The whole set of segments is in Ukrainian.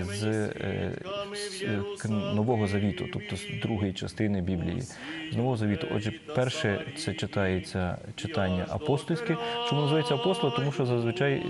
з, е, е, Нового Завіту, тобто з другої частини Біблії. З Нового Завіту. Отже, перше це читається читання апостольське. Чому називається апостола? Тому що зазвичай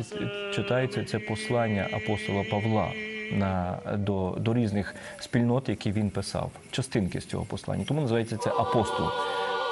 читається це послання апостола Павла на, до, до різних спільнот, які він писав, частинки з цього послання. Тому називається це апостол.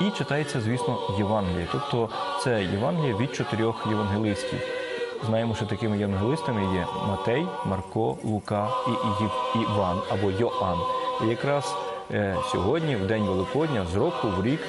І читається, звісно, Євангеліє. Тобто це Євангеліє від чотирьох євангелистів. Знаємо, що такими євангелистами є Матей, Марко, Лука і Іван або Йоанн. І якраз е, сьогодні, в день Великодня, з року в рік,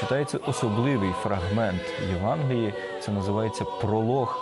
читається особливий фрагмент Євангелії. Це називається пролог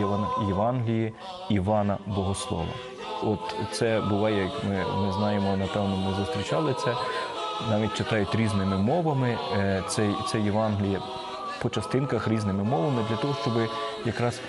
Єван- Євангелії Івана Богослова. От це буває, як ми, ми знаємо, напевно, ми зустрічали це. Навіть читають різними мовами е, це, це Євангеліє по частинках різними мовами для того, щоб якраз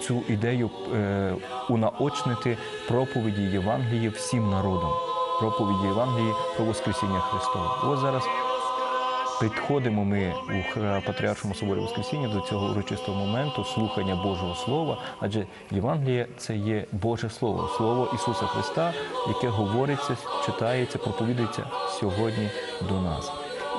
цю ідею е, унаочнити проповіді Євангелії всім народам, проповіді Євангелії про Воскресіння Христове. Ось зараз підходимо ми у Хра- Патріаршому соборі Воскресіння до цього урочистого моменту слухання Божого Слова, адже Євангеліє це є Боже Слово, Слово Ісуса Христа, яке говориться, читається, проповідується сьогодні до нас.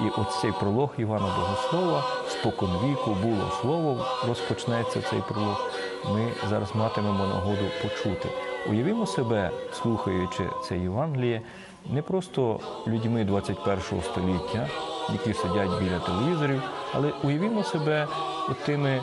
І от цей пролог Івана Богослова спокон віку було слово, розпочнеться цей пролог. Ми зараз матимемо нагоду почути. Уявімо себе, слухаючи це Євангеліє, не просто людьми 21 століття, які сидять біля телевізорів, але уявімо себе тими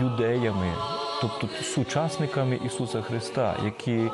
юдеями, тобто сучасниками Ісуса Христа, які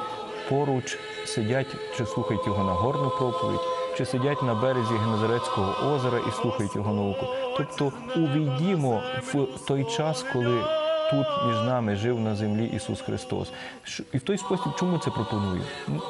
поруч сидять чи слухають його Нагорну проповідь, чи сидять на березі Генезарецького озера і слухають його науку. Тобто увійдімо в той час, коли тут між нами жив на землі Ісус Христос. І в той спосіб, чому це пропоную? Ну,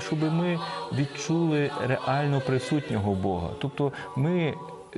щоб- ми відчули реально присутнього Бога. Тобто ми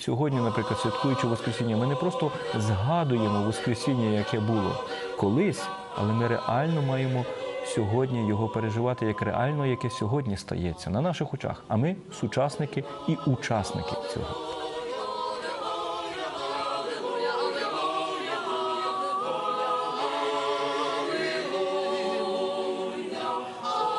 сьогодні, наприклад, святкуючи Воскресіння, ми не просто згадуємо Воскресіння, яке було колись, але ми реально маємо сьогодні його переживати як реально, яке сьогодні стається на наших очах. А ми сучасники і учасники цього.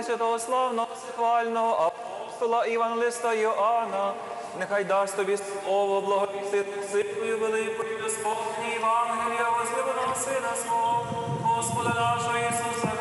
Молитвами святого славного всехвального апостола Івангелиста Йоанна, нехай дасть тобі слово благовістити силою великою Господні Євангелія возлюбленого Сина свого, Господа нашого Ісуса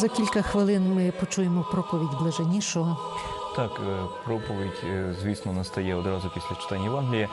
За кілька хвилин ми почуємо проповідь блаженнішого. Так, е, проповідь, е, звісно, настає одразу після читання Євангелія.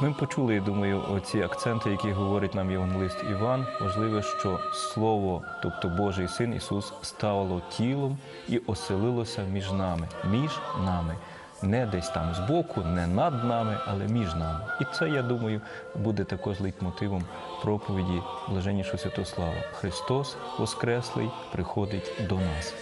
Ми почули, я думаю, оці акценти, які говорить нам євангелист Іван. Важливо, що Слово, тобто Божий Син Ісус, стало тілом і оселилося між нами, між нами. Не десь там збоку, не над нами, але між нами. І це, я думаю, буде також лейтмотивом проповіді Блаженнішого Святослава. Христос Воскреслий приходить до нас.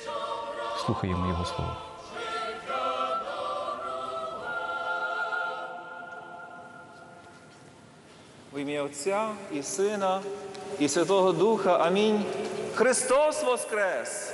Слухаємо Його слово. В ім'я Отця і Сина, і Святого Духа. Амінь. Христос Воскрес!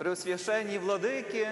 Преосвященні владики,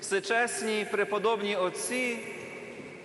всечесні преподобні отці,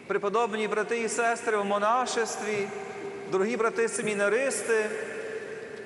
преподобні брати і сестри в монашестві, дорогі брати семінаристи,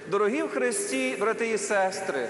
дорогі в Христі, брати і сестри.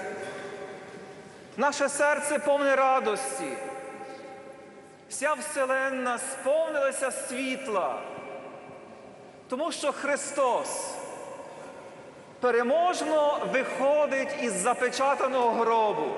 Наше серце повне радості. Вся вселенна сповнилася світла, тому що Христос переможно виходить із запечатаного гробу.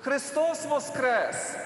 Христос Воскрес.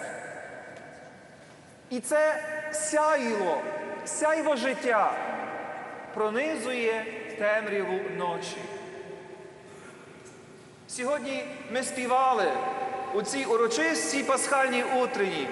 І це сяйло, сяйво життя пронизує темряву ночі. Сьогодні ми співали у цій урочистій пасхальній утренні.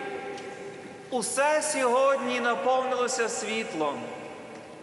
Усе сьогодні наповнилося світлом.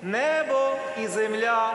Небо і земля,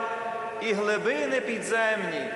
і глибини підземні.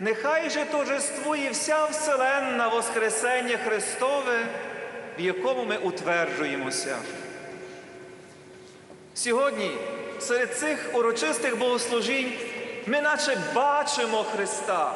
Нехай же торжествує вся вселенна Воскресення Христове, в якому ми утверджуємося. Сьогодні серед цих урочистих богослужінь ми наче бачимо Христа,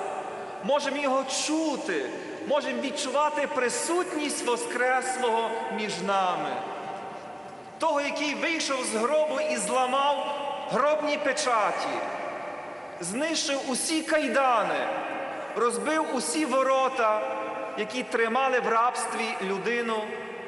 можемо Його чути, можемо відчувати присутність Воскреслого між нами, того, який вийшов з гробу і зламав гробні печаті, знищив усі кайдани, розбив усі ворота, які тримали в рабстві людину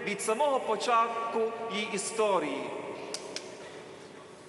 від самого початку її історії.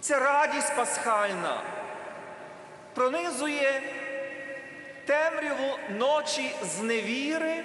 Ця радість пасхальна пронизує темряву ночі зневіри,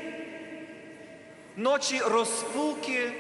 ночі розпуки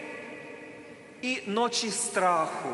і ночі страху.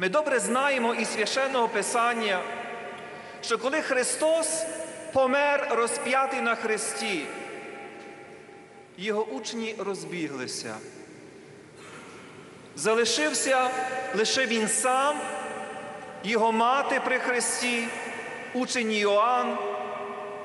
Ми добре знаємо із священного Писання, що коли Христос помер розп'ятий на Христі, його учні розбіглися. Залишився лише він сам, його мати при Христі, учень Йоанн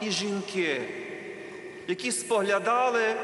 і жінки, які споглядали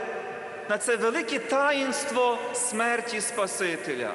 на це велике таїнство смерті Спасителя.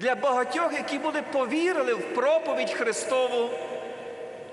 Для багатьох, які були повірили в проповідь Христову,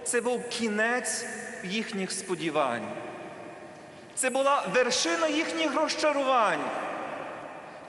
це був кінець їхніх сподівань. Це була вершина їхніх розчарувань.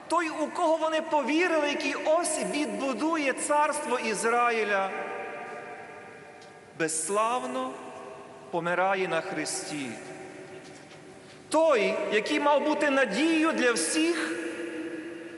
Той, у кого вони повірили, який ось відбудує царство Ізраїля, безславно помирає на Христі. Той, який мав бути надією для всіх,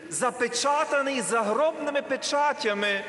запечатаний загробними печатями,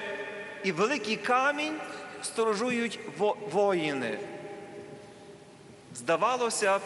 і великий камінь сторожують во- воїни. Здавалося б,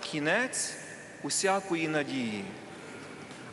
кінець усякої надії.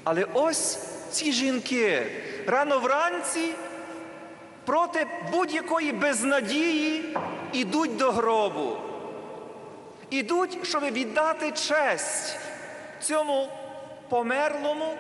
Але ось ці жінки рано вранці проти будь-якої безнадії ідуть до гробу. Ідуть, щоб віддати честь цьому померлому,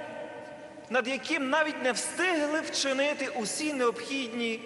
над яким навіть не встигли вчинити усі необхідні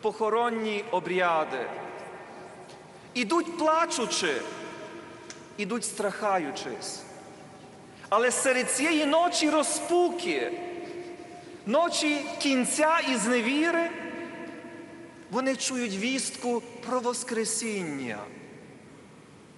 похоронні обряди. Ідуть плачучи, ідуть страхаючись. Але серед цієї ночі розпуки, ночі кінця і зневіри, вони чують вістку про Воскресіння.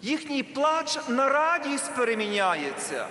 Їхній плач на радість переміняється.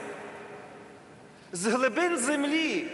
З глибин землі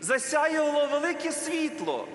засяяло велике світло.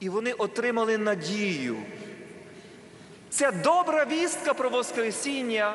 І вони отримали надію. Ця добра вістка про Воскресіння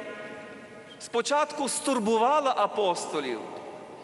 спочатку стурбувала апостолів.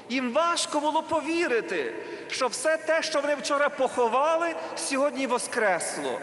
Їм важко було повірити, що все те, що вони вчора поховали, сьогодні воскресло.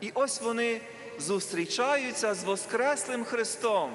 І ось вони зустрічаються з Воскреслим Христом.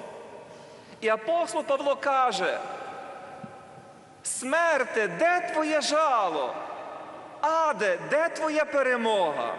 І апостол Павло каже: Смерте, де твоє жало? Аде, де твоя перемога?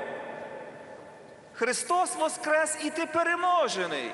Христос Воскрес і ти переможений.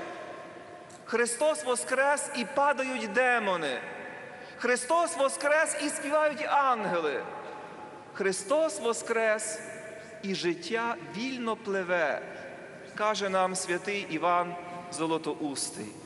Христос Воскрес і падають демони. Христос Воскрес і співають ангели. Христос Воскрес і життя вільно пливе, каже нам святий Іван Золотоустий.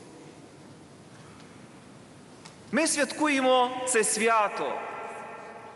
Ми святкуємо це свято,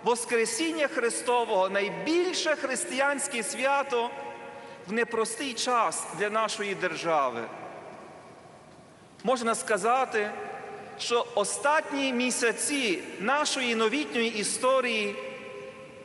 Воскресіння Христового, найбільше християнське свято в непростий час для нашої держави. Можна сказати, що останні місяці нашої новітньої історії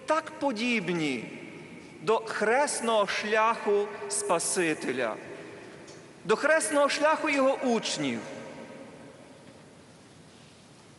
так подібні до хресного шляху Спасителя, до хресного шляху його учнів.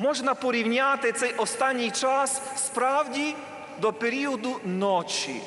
Можна порівняти цей останній час справді до періоду ночі.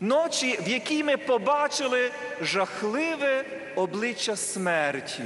Ночі, в якій ми побачили жахливе обличчя смерті.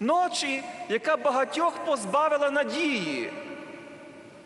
Ночі, яка багатьох позбавила надії.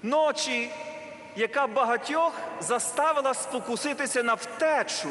Ночі, яка багатьох заставила спокуситися на втечу.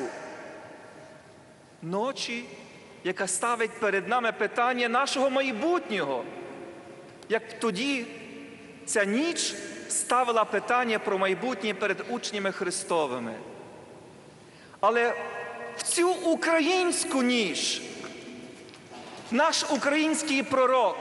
Ночі, яка ставить перед нами питання нашого майбутнього. Як тоді ця ніч ставила питання про майбутнє перед учнями Христовими. Але в цю українську ніч наш український пророк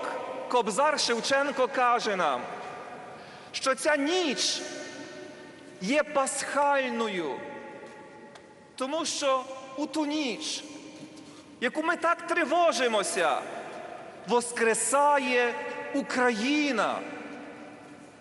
Кобзар Шевченко каже нам, що ця ніч є пасхальною, тому що у ту ніч, яку ми так тривожимося, воскресає Україна.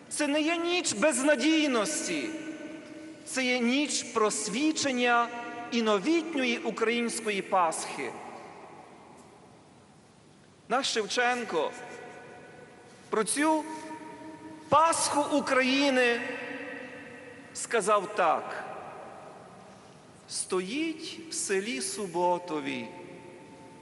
Це не є ніч безнадійності, це є ніч просвічення і новітньої української Пасхи. Наш Шевченко про цю Пасху України сказав так: стоїть в селі Суботові,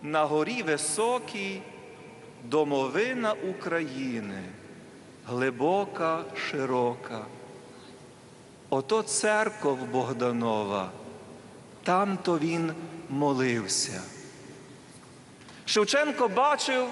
на горі високій, домовина України, глибока, широка. Ото церков Богданова, там то він молився. Шевченко бачив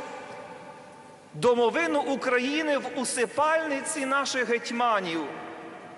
домовину України в усипальниці наших гетьманів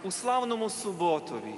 у славному Суботові.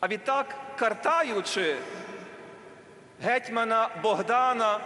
А відтак, картаючи гетьмана Богдана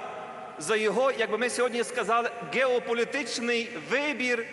за його, як би ми сьогодні сказали, геополітичний вибір,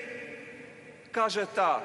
каже так.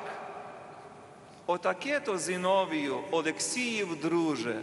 Отаке то Зіновію, Олексіїв, друже,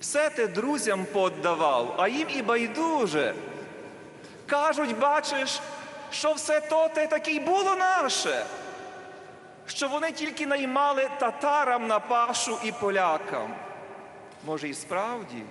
все ти друзям поддавав, а їм і байдуже. Кажуть, бачиш, що все то те таки й було наше, що вони тільки наймали татарам на пашу і полякам. Може, і справді,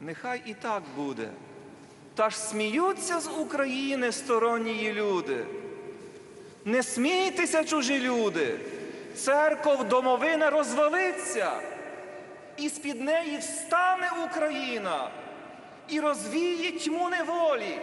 нехай і так буде. Та ж сміються з України сторонні люди. Не смійтеся, чужі люди, церков домовина розвалиться, і з-під неї встане Україна і розвіє тьму неволі,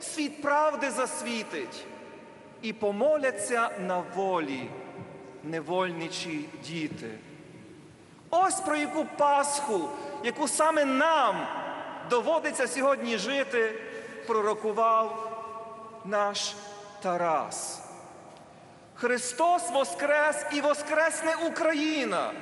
світ правди засвітить, і помоляться на волі невольничі діти. Ось про яку Пасху, яку саме нам доводиться сьогодні жити, пророкував наш Тарас. Христос Воскрес і Воскресне Україна.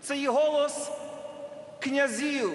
Це є голос князів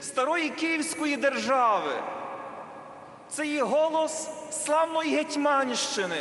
старої Київської держави. Це є голос славної Гетьманщини.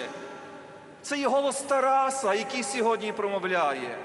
Це є голос Тараса, який сьогодні промовляє.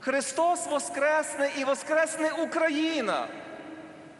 Христос Воскресне і Воскресне Україна.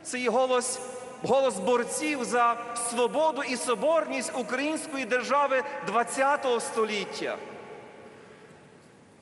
Це є голос, голос борців за свободу і соборність української держави ХХ століття.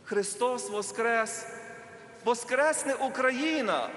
Христос Воскрес, Воскресне Україна.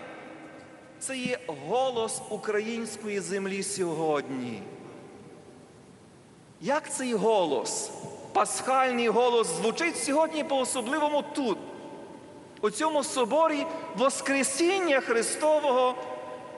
Це є голос української землі сьогодні. Як цей голос, пасхальний голос, звучить сьогодні по-особливому тут, у цьому соборі Воскресіння Христового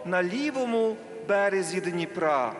на лівому березі Дніпра.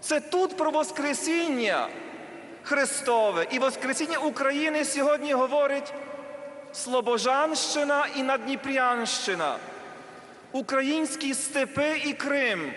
Це тут про Воскресіння Христове і Воскресіння України сьогодні говорить Слобожанщина і Надніпрянщина, українські степи і Крим,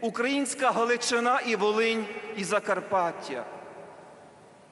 українська Галичина і Волинь і Закарпаття.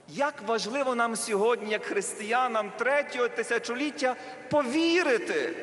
Як важливо нам сьогодні, як християнам третього тисячоліття, повірити,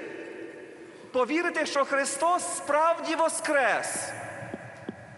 повірити, що Христос справді воскрес,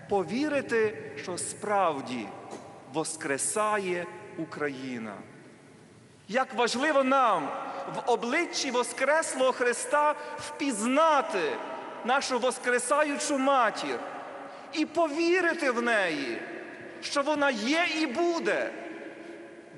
повірити, що справді воскресає Україна. Як важливо нам в обличчі Воскреслого Христа впізнати нашу Воскресаючу матір і повірити в неї, що вона є і буде.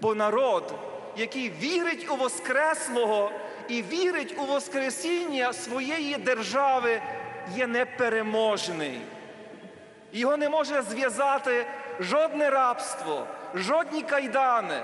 Бо народ, який вірить у Воскреслого і вірить у Воскресіння своєї держави, є непереможний. Його не може зв'язати жодне рабство, жодні кайдани,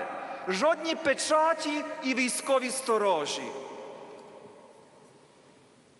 жодні печаті і військові сторожі.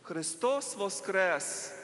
Христос Воскрес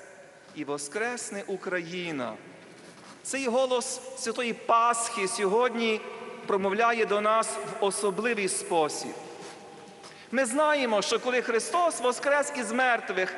і Воскресне Україна. Цей голос Святої Пасхи сьогодні промовляє до нас в особливий спосіб. Ми знаємо, що коли Христос воскрес із мертвих,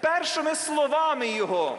першими словами Його,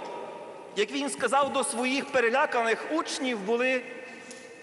як Він сказав до своїх переляканих учнів, були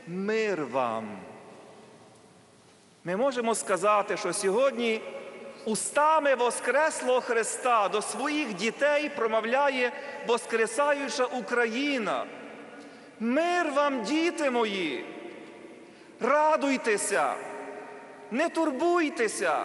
мир вам. Ми можемо сказати, що сьогодні устами Воскреслого Христа до своїх дітей промовляє Воскресаюча Україна. Мир вам, діти мої! Радуйтеся, не турбуйтеся.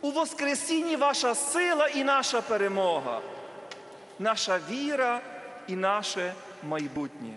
У Воскресінні ваша сила і наша перемога, наша віра і наше майбутнє.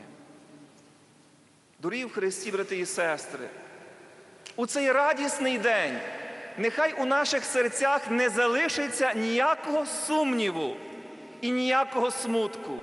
Дорогі в Христі, брати і сестри, у цей радісний день нехай у наших серцях не залишиться ніякого сумніву і ніякого смутку.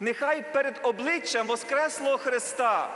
Нехай перед обличчям Воскреслого Христа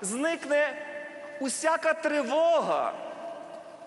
зникне усяка тривога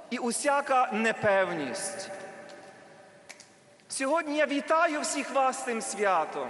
і усяка непевність. Сьогодні я вітаю всіх вас цим святом.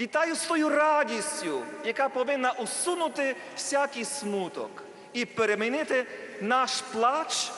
Вітаю з тою радістю, яка повинна усунути всякий смуток і перемінити наш плач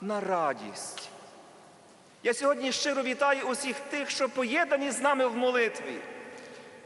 на радість. Я сьогодні щиро вітаю усіх тих, що поєднані з нами в молитві,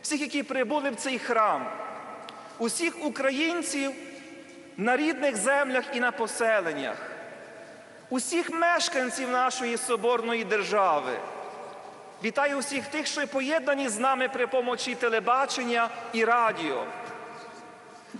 всіх, які прибули в цей храм, усіх українців на рідних землях і на поселеннях, усіх мешканців нашої соборної держави. Вітаю усіх тих, що поєднані з нами при помочі телебачення і радіо.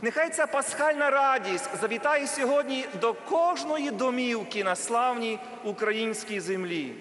Нехай ця пасхальна радість завітає сьогодні до кожної домівки на славній українській землі.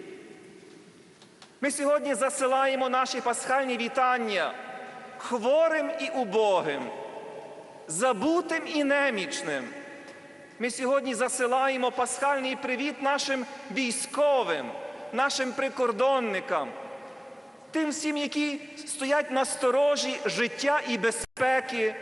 Ми сьогодні засилаємо наші пасхальні вітання хворим і убогим, забутим і немічним. Ми сьогодні засилаємо пасхальний привіт нашим військовим, нашим прикордонникам, тим всім, які стоять на сторожі життя і безпеки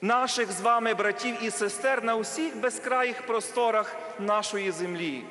наших з вами братів і сестер на усіх безкраїх просторах нашої землі.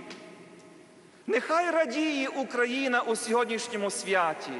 Нехай радіє Україна у сьогоднішньому святі,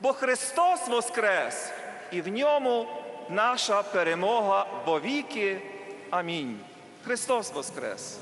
бо Христос Воскрес, і в ньому наша перемога вовіки. Амінь. Христос Воскрес!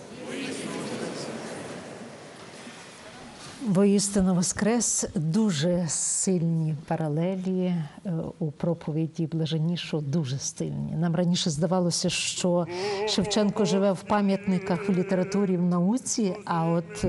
Воістину Воскрес дуже сильні паралелі е, у проповіді блаженнішого, дуже сильні. Нам раніше здавалося, що Шевченко живе в пам'ятниках в літературі в науці, а от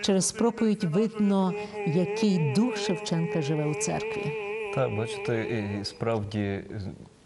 через проповідь видно, який дух Шевченка живе у церкві. Так, бачите, і справді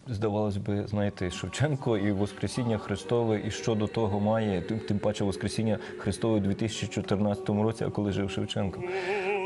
здавалось би, знаєте, Шевченко і Воскресіння Христове, і що до того має, тим, паче Воскресіння Христове у 2014 році, а коли жив Шевченко.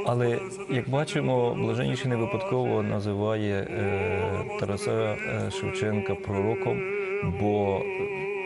Але як бачимо, блаженніший не випадково називає е, Тараса е, Шевченка пророком, бо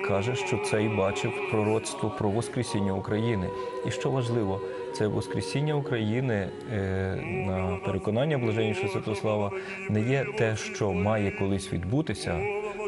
каже, що цей бачив пророцтво про Воскресіння України. І що важливо, це Воскресіння України е, на переконання блаженнішого Святослава не є те, що має колись відбутися,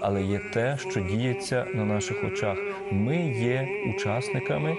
але є те, що діється на наших очах. Ми є учасниками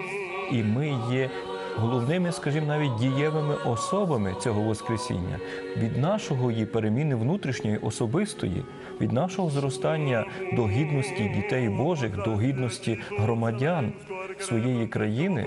і ми є головними, скажімо, навіть дієвими особами цього Воскресіння від нашого її переміни внутрішньої особистої, від нашого зростання до гідності дітей Божих, до гідності громадян своєї країни,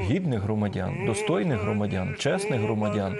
гідних громадян, достойних громадян, чесних громадян.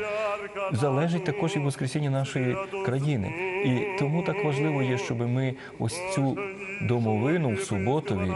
Залежить також і Воскресіння нашої країни. І тому так важливо є, щоб ми ось цю домовину в суботові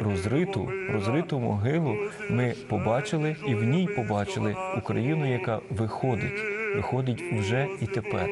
розриту, розриту могилу ми побачили і в ній побачили Україну, яка виходить, виходить вже і тепер.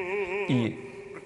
І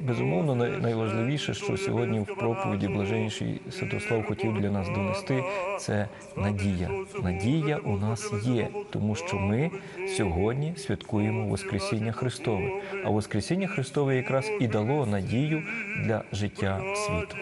безумовно найважливіше, що сьогодні в проповіді блаженніший Святослав хотів для нас донести, це надія. Надія у нас є, тому що ми сьогодні святкуємо Воскресіння Христове. А Воскресіння Христове якраз і дало надію для життя світу.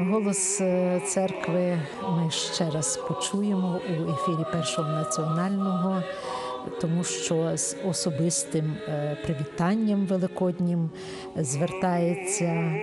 Голос е, церкви ми ще раз почуємо у ефірі першого національного, тому що з особистим е, привітанням великоднім звертається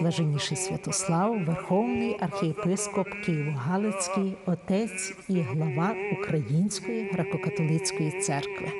блаженніший Святослав, Верховний архієпископ Києво-Галицький, отець і глава Української греко-католицької церкви.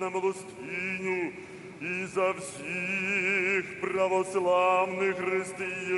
На милостиню, і за всіх православних християн.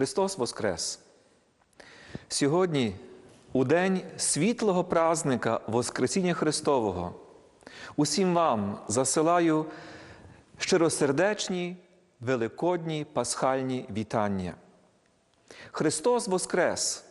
Христос Воскрес! Сьогодні, у день світлого празника Воскресіння Христового, усім вам засилаю щиросердечні, великодні пасхальні вітання. Христос Воскрес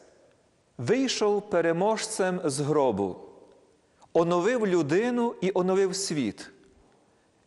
вийшов переможцем з гробу, оновив людину і оновив світ.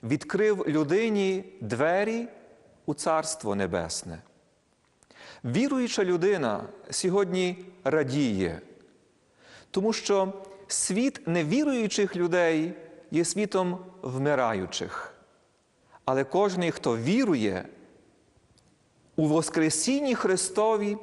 відкрив людині двері у Царство Небесне. Віруюча людина сьогодні радіє, тому що світ невіруючих людей є світом вмираючих. Але кожен, хто вірує у Воскресінні Христові,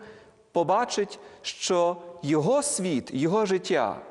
побачить, що Його світ, Його життя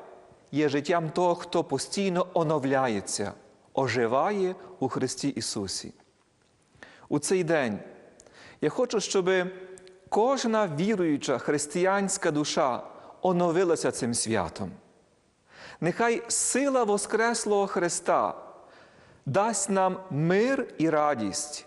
є життям того, хто постійно оновляється, оживає у Христі Ісусі. У цей день я хочу, щоб кожна віруюча християнська душа оновилася цим святом. Нехай сила Воскреслого Христа дасть нам мир і радість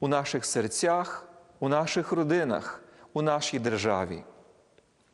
у наших серцях, у наших родинах, у нашій державі.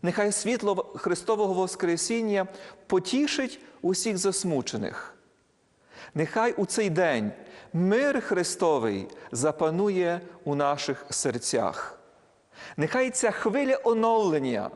Нехай світло Христового Воскресіння потішить усіх засмучених. Нехай у цей день мир Христовий запанує у наших серцях. Нехай ця хвиля оновлення,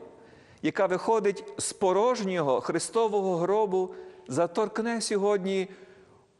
яка виходить з порожнього Христового гробу, заторкне сьогодні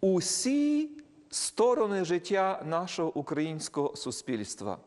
усі сторони життя нашого українського суспільства.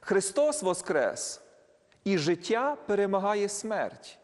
Христос Воскрес, і життя перемагає смерть.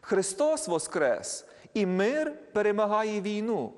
Христос Воскрес, і мир перемагає війну.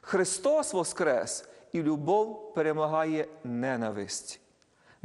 Христос Воскрес, і любов перемагає ненависть.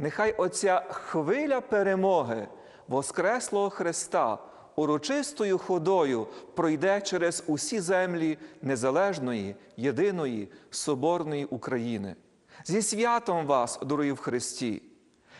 Нехай оця хвиля перемоги Воскреслого Христа урочистою ходою пройде через усі землі незалежної, єдиної, соборної України. Зі святом вас, дорогі в Христі!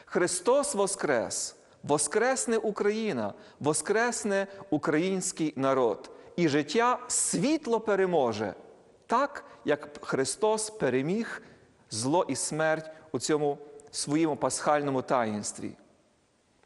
Христос Воскрес! Воскресне Україна, воскресне український народ, і життя світло переможе, так як Христос переміг зло і смерть у цьому своєму пасхальному таїнстві.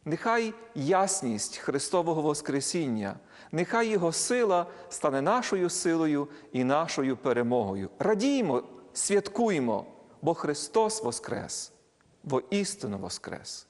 Нехай ясність Христового Воскресіння, нехай Його сила стане нашою силою і нашою перемогою. Радіймо, святкуємо, бо Христос Воскрес, бо істинно Воскрес.